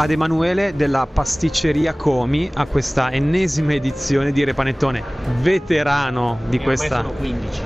ad Emanuele della pasticceria Comi a questa ennesima edizione di Repanettone, veterano di E ormai questa sono 15.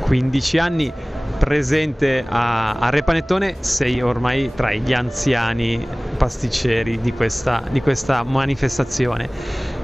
15 anni presente a, a Repanettone, sei ormai tra gli anziani pasticceri di questa, di questa manifestazione.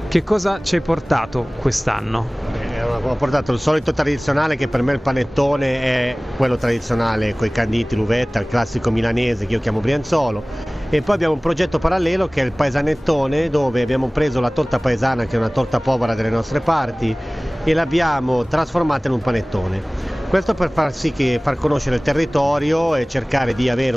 Che cosa ci hai portato quest'anno? Eh, Ho portato il solito tradizionale che per me il panettone è quello tradizionale con i canditi, l'uvetta, il classico milanese che io chiamo brianzolo e poi abbiamo un progetto parallelo che è il paesanettone dove abbiamo preso la torta paesana che è una torta povera delle nostre parti e l'abbiamo trasformata in un panettone. Questo per far sì che far conoscere il territorio e cercare di avere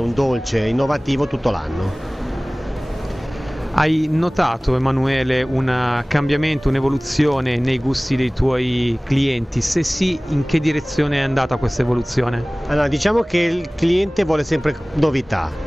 un dolce innovativo tutto l'anno. Hai notato, Emanuele, un cambiamento, un'evoluzione nei gusti dei tuoi clienti? Se sì, in che direzione è andata questa evoluzione? Allora, diciamo che il cliente vuole sempre novità.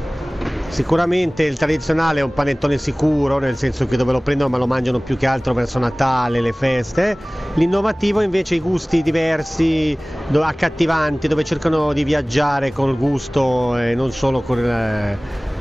Sicuramente il tradizionale è un panettone sicuro, nel senso che dove lo prendono ma lo mangiano più che altro verso Natale, le feste. L'innovativo invece i gusti diversi, accattivanti, dove cercano di viaggiare col gusto e non solo con, il-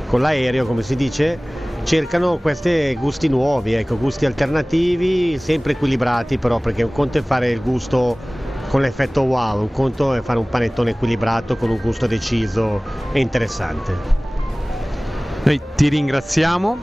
con l'aereo, come si dice. Cercano questi gusti nuovi, ecco, gusti alternativi, sempre equilibrati però, perché un conto è fare il gusto con l'effetto wow, un conto è fare un panettone equilibrato con un gusto deciso e interessante. Noi ti ringraziamo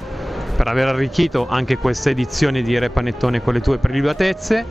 per aver arricchito anche questa edizione di Repanettone con le tue prelibatezze.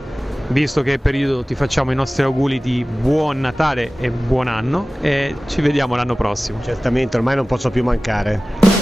Visto che è periodo ti facciamo i nostri auguri di buon Natale e buon anno e ci vediamo l'anno prossimo. Certamente, ormai non posso più mancare.